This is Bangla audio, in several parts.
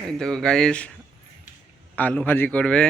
এই দেখো গাইস আলু ভাজি করবে।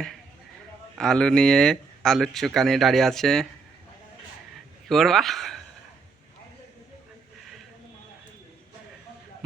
আলু নিয়ে আলুর চোকা নিয়ে দাঁড়িয়ে আছে। করবা?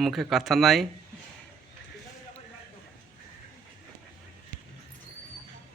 মুখে কথা নাই।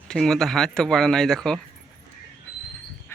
ঠিক মতো হাত তো পাড়া নাই, দেখো।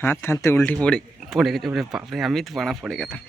হাত হাতে উল্টি পড়ে পড়ে গেছে। বাপরে, আমি তো পাড়া পড়ে গেতাম।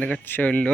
দেখো চলল।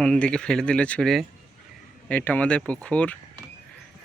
কোন দিকে ফেলে দিল ছুঁড়ে? এটা আমাদের পুকুর।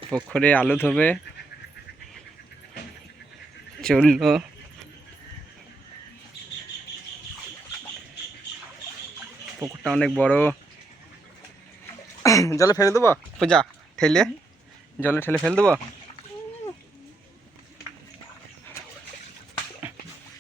পুকুরে আলু ধোবে। চলল। পুকুরটা অনেক বড়। জলে ফেলে দেবো? পূজা, ঠেলে? জলে ঠেলে ফেলে দেবো?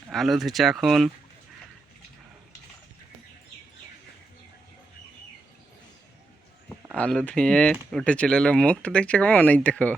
আলু ধুচ্ছে এখন। আলু ধুয়ে উঠে চলে এলো মুখটা দেখছে কেমন? এই দেখো।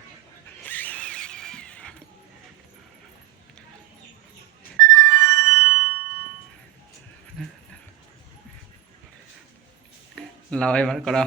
লাও এবার করা।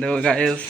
দেখো গাইস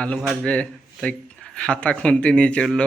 আলু ভাজবে, তাই হাতা খুন্তি নিয়ে চলল।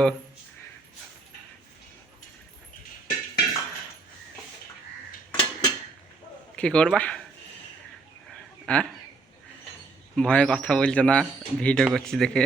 কি করবা? হ্যাঁ ভয়ে কথা বলছে না, ভিডিও করছি দেখে।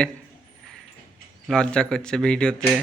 লজ্জা করছে ভিডিওতে।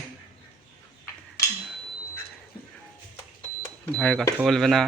ভয়ে কথা বলবে না।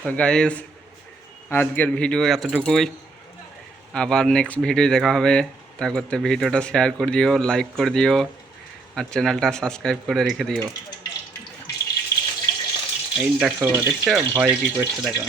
তো গাইস আজকের ভিডিও এতটুকুই। আবার নেক্সট ভিডিও দেখা হবে। তা করতে ভিডিওটা শেয়ার করে দিও লাইক করে দিও, আর চ্যানেলটা সাবস্ক্রাইব করে রেখে দিও। এই দেখো, দেখছ? ভয় কী করছে দেখো?